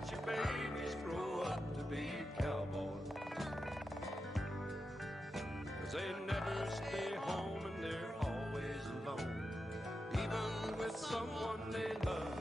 watch your babies grow up to be cowboys. Cause they never stay home and they're always alone, even with someone they love.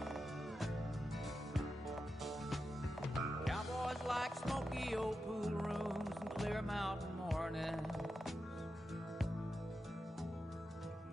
Cowboys like smoky old pool rooms and clear mountain mornings.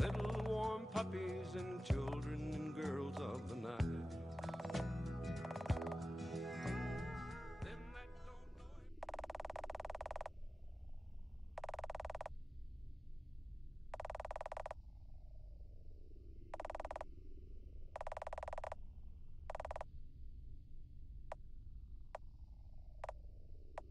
Little warm puppies and children and girls of the night.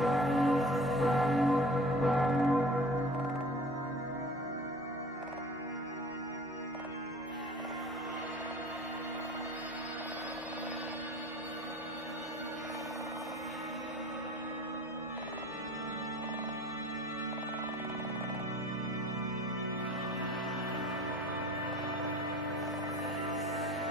Música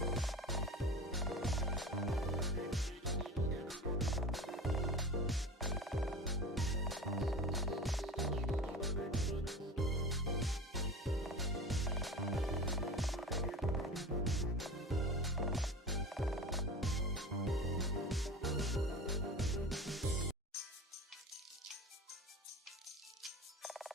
you